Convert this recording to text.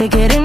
te quiere